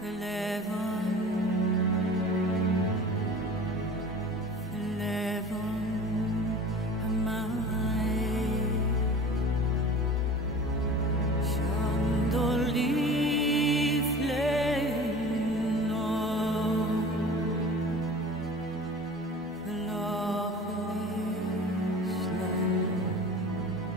the level